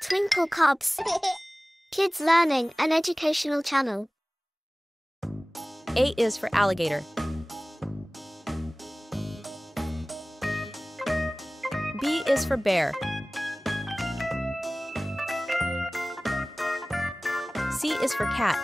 Twinkle Cubs. Kids Learning an Educational Channel. A is for alligator. B is for bear. C is for cat.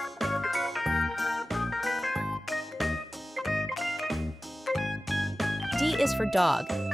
D is for dog.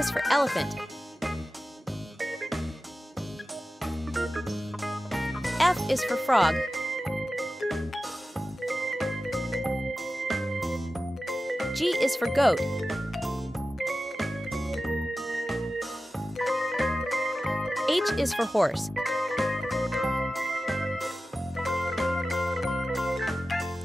Is for elephant. F is for frog. G is for goat. H is for horse.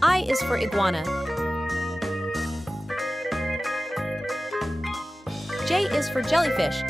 I is for iguana. J is for jellyfish.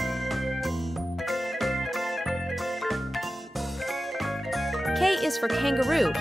K is for kangaroo.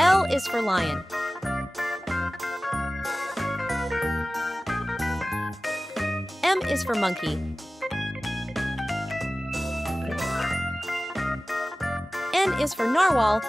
L is for lion. M is for monkey. N is for narwhal.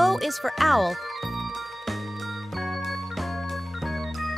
O is for owl.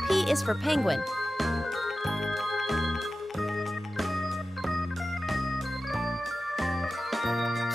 P is for penguin.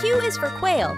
Q is for quail.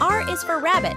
R is for rabbit.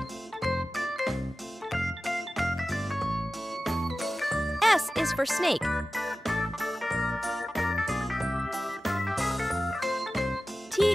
S is for snake.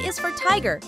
Is for tiger.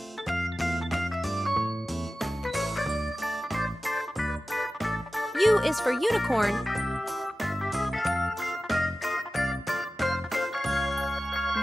U is for unicorn.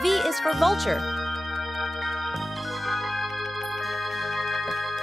V is for vulture.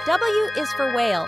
W is for whale.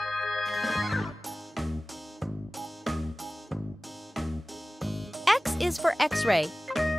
X is for X-ray,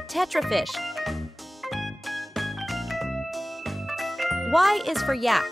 tetrafish. Y is for yak.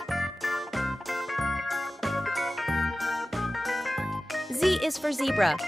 Z is for zebra.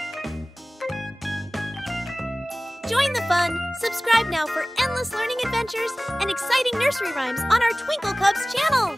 Join the fun! Subscribe now for endless learning adventures and exciting nursery rhymes on our Twinkle Cubs channel!